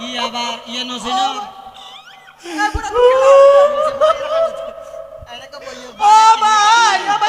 কি আবার ইয়ে নছিল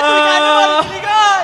তুই তুই গাই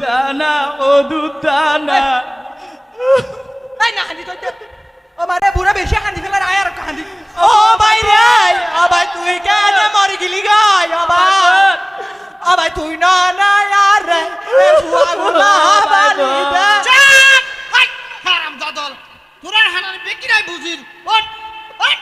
দানা ও দুদানা। এই না হানি তো ও মানে বুড়া বেশি হানি ফেলার আয় আর হানি ও ভাই রে ও ভাই তুই কেন মরে গেলি গাই ও ভাই। ও ভাই তুই না না আর রে এ বুয়া গুলা বালি দে হাই হারাম দাদল তোরা হানার বেকি নাই বুঝির ওট ওট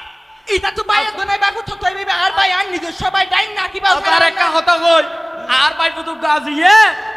ইটা তো ভাই গনে বাকু তো তুই আর ভাই আর নিজে সবাই ডাইন না কি বাল তার একটা কথা কই? আর বাইকু তো গাজিয়ে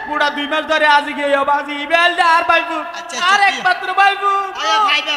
পুরা দুই মাস ধরে আজি গিয়ে বাজি ইবেল দে আর বাইকু আচ্ছা, আর আচ্ছা, একমাত্র বাইকু আয়া ফাইবে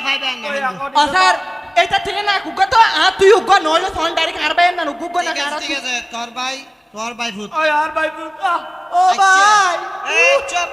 না ও স্যার এটা থেকে না কুগা তো আ তুই উগা নইলো ফোন ডাইরেক্ট আর ভাই না কুগা না ঠিক কারা আছে ঠিক আছে তোর ভাই তোর ভাই ভূত। ওই আর বাইকু আহ, ও ভাই। এই চুপ।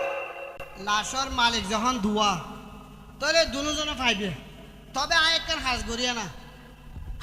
লাশর মালিক যখন দুয়া তাহলে দুজনে ফাইবে। তবে আয় একখান হাজ গড়িয়া না।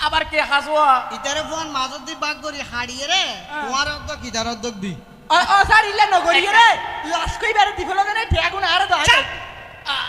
আবার কে হাসুয়া? ইতারে ফোন মাজত দি বাগ করি হাড়িয়ে রে। তোমার অর্ধক ইতার অর্ধক দি। ও ও স্যার ইল্লা নগরি রে। লাশ কই বারে দিফল না ঠেগুন আর দাও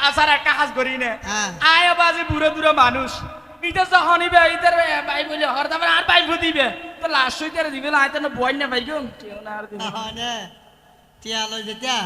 আসার একটা হাস করি নে। হ্যাঁ। আয় বাজি বুড়ো বুড়ো মানুষ। ইটা যখন ইবে ইতার ভাই বলে হর দাবার আর ভাই দিবে তো লাস্ট হইতে দিবে না আইতে না বই না? ভাই গুন কেউ না আর দিবে নে টিয়া লই যেটা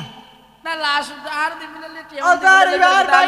না লাস্ট আর দিবে না কেউ ও স্যার এবার ভাই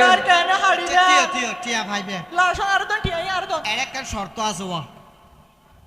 স্যার কেন হাড়ি রে টিয়া টিয়া টিয়া ভাইবে। লাশ আর তো আর তো এর একটা শর্ত আছে ওয়া।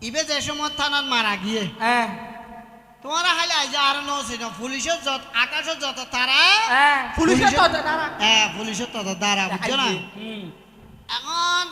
ইবে যে সময় থানার মারা গিয়ে। হ্যাঁ তোমারা হাইলে আইজা আর না পুলিশের যত আকাশের যত তারা পুলিশের তো না হ্যাঁ পুলিশের তত দ্বারা বুঝছ না? এখন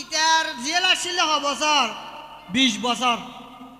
ইটার জেল আসলে হ বছর? বিশ বছর।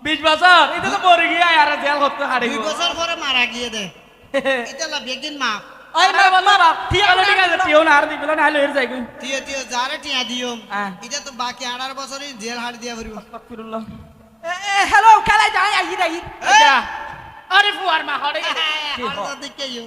বিশ বছর? এটা তো পরে গিয়ে আর জেল হতে হারে দুই বছর পরে মারা গিয়ে দে। এটা লাভ একদিন মাপ ওই মা বাপ ঠিক আছে ঠিক আছে টিও না আর দিবে না হলে এর যাই গুন টিয়া টিয়া যারে টিয়া দিও। এটা তো বাকি আঠারো বছরই জেল হাট দিয়া আস্তাগফিরুল্লাহ হ্যালো খেলা যাই আই রাই আরে ফুয়ার মা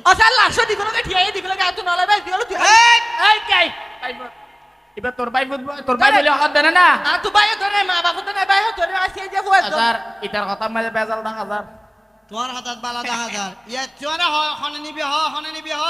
ও স্যার লাশ দিফল না ঠিয়াই দিফল না তো নলা ভাই দিফল তুই এই কাই এবার তোর ভাই তোর ভাই বলে হাত দেনে না আ তু ভাই ধরে মা বাবা তো না ভাই ধরে আসি যে ফুয়া হাজার এটার কথা মাঝে বেজাল দা হাজার তোমার হাতত বালা দা হাজার। ইয়া তোমার হ হনে নিবি হ হনে নিবি হ।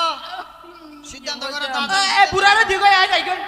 সিদ্ধান্ত করে এ বুড়ারে দিগো আই যাই গন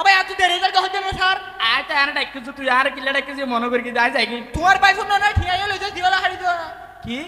আবে এত দেরি যার কথা না স্যার আয় তো আরে ডাকিছ তুই আর কিলে ডাকিছ মনে করি কি যাই যাই কি? তোমার ভাই ফোন না ঠিয়াই লই যাই দিওলা হাড়ি দিও কি?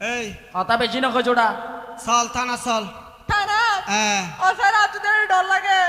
এই। কথা বেশি না কইছোটা চল থানা চল। থানা? হ্যাঁ। ও স্যার এত দেরি ডর লাগে।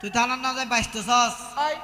তুই থানার না যাই বাইশতে চস। আই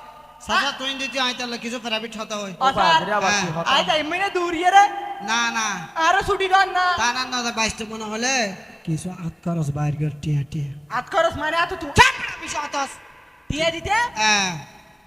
সাজা তুই দিতে আইতালে কিছু প্রাইভেট হতে হয় ও স্যার বাদরে হতা। আই যাই মিনে দূরিয়ে রে। না না। আর ছুটি ডর না। থানার না যাই বাইশতে মনে হলে। কিছু আত করস বাইর কর টিয়া টিয়া। আত খরচ মানে এত তুই কিছু আতস টিয়া দিতে? হ্যাঁ।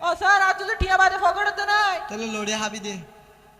ও স্যার এত তো টিয়া বাজে ফকড় তো নাই। তাহলে লড়ে হাবি দে।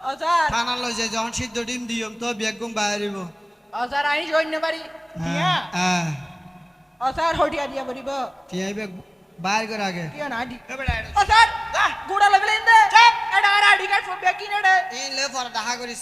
ও স্যার। থানার লই যাই যখন সিদ্ধ ডিম দিয়ম তো বেগ গুম বাইরিব ও স্যার আই জন্য পারি টিয়া। হ্যাঁ ও স্যার হটিয়া দিয়া পড়িব টিয়া বেগ বাইর কর আগে। টিয়া না দি এবারে ও স্যার। গুড়া লাগলে ইন্দে এটা আর আইডি কার্ড ফোন ব্যাক কিনে রে এই লে পর দেখা করিস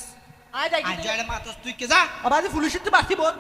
আই যাই আজ জড়ে মাতস তুই কে যা আবার পুলিশের তো বাসি বহুত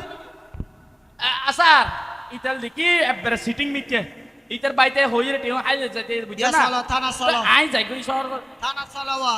আসার ইতাল দেখি একবারে সিটিং মিটে ইতার বাইতে হইরে টিও আই যাইতে ইয়া না চলো থানা চলো আই যাই কই সর থানা চলো ওয়া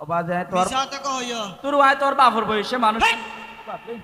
অবা যায় তোর মিশাতে কো হইও তোর আয় তোর বাপর বয়সে মানুষ! বাপরে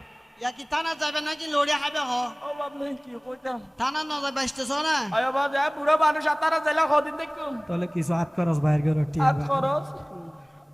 ইয়া কি থানা যাবে নাকি লড়ে হাবে হ ও বাপরে কি কইতাম? থানা না যাবে বাইশতেছ না আয় বা যায় বুড়ো মানুষ আতারা জেলা কদিন দেখুন তাহলে কিছু আত করস বাইর কর আত খরচ?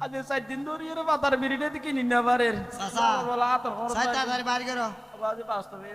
আজ সাত দিন ধরে এর বাতার বিরিটে দিকে নিনা পারের চাচা। বলা আত খরচ সাইতা ধরে বাইর কর। বাস্তবে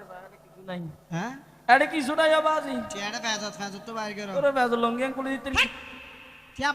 কিছু নাই। হ্যাঁ? এটা কিছু নাই বাজি টিয়াটা ফেজত ফেজত তো বাইর কর। তোর বেজ লঙ্গিয়ান কুলি দিতে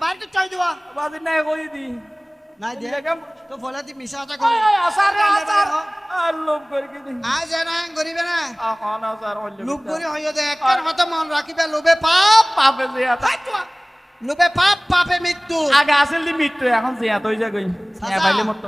বাইর তো চাই দিবা। বাজি নাই কই দি। নাই দে। দেখেন তো ফলে দি মিশাতে আয় কর আসার আসার আর লোক করে কি দি আজ জানা গরিবে না আখন আসার হইল লোক গরি হইও দে। একটার হতে মন রাখিবে লোভে পাপ। পাপে যে লোভে পাপ পাপে মৃত্যু। আগে আসল দি মৃত্যু এখন যে আত হই যা গই হ্যাঁ বাইলে মত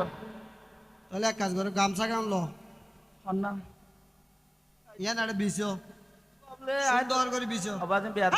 তাহলে এক কাজ করো গামছা গাম লো। ইয়া না বিশ বলে সুন্দর করে বিশ আবাজ বিয়া।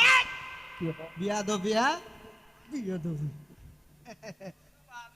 বিয়া দো বিয়া বিয়া দো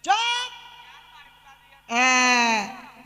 চুপ। হ্যাঁ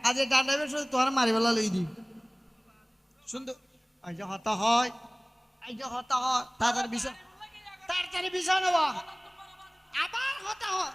আজ ডান্ডাবে শুধু তোমার মারিবেলা লই দি সুন্দর হতা হয় আজ হতা হয়। তাড়াতাড়ি বিষ তাড়াতাড়ি বিষ নেবা আবার হতা হয়।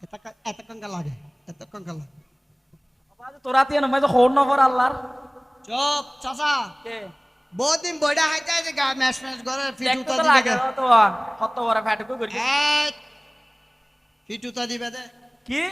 এত এত কঙ্কা লাগে এত কঙ্কা লাগে। তোরা তিয়া নমাই তো খোর নকর আল্লাহর চুপ চাচা। কে? বহুত দিন বইটা হাইতে আছে গা ম্যাশ ম্যাশ করে ফিট উতা তো দিবে লাগে দে তো কত বড় ফ্যাটুকো করি দিবে দে? কি?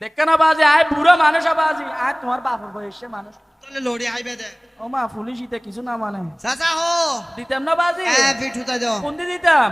দেখে না বাজে আয় বুড়ো মানুষ বাজি আয় তোমার বাপর বয়সে মানুষ। তাহলে লড়ি হাইবে দে। ও মা পুলিশ ইতে কিছু না মানে। চাচা হো। দিতাম না বাজি? হ্যাঁ উতা দাও। কোন দি দিতাম?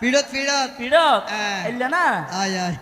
পিড়ত। এলে না? আয় আয়।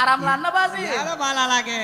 আরাম লান না বাজি? আরও ভালো লাগে।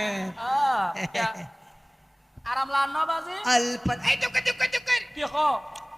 আরাম লান না বাজি? অল্প। এই দুঃখ দুঃখ দুঃখ কি খো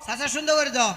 চাচা সুন্দর করে দাও।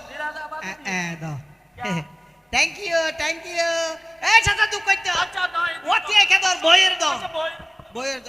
থ্যাংক ইউ থ্যাংক ইউ এই চাচা দুঃখ দাও আচ্ছা নয় ওতে একে দাও। বইয়ের দাও। বইয়ের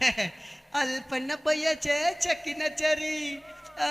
অল্পনা বইয়েছে চকিনা চরি।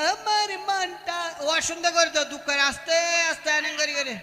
আমার মনটা। ও সুন্দর করে দাও দুঃখ করে আস্তে আস্তে আনন্দ করে করে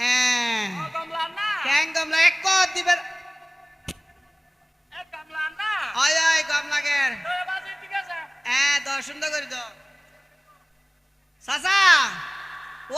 হ্যাঁ। কমলান না ক্যাং গামলা? এক কর দিবে আয় আয় গাম লাগে তো বাজি হ্যাঁ দাও সুন্দর করে দাও সাসা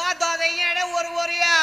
ও দাও দেই এড়ে ওর ওরিয়া।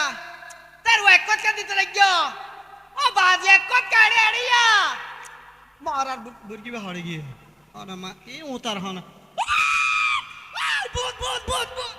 তার ও এক কত দিতে লাগিও ও বাজে কত কাড়ে আড়িয়া মারার বুরকি বে হড়ে গিয়ে? অনা মা এই উতার হনা। ভূত ভূত ভূত ভূত।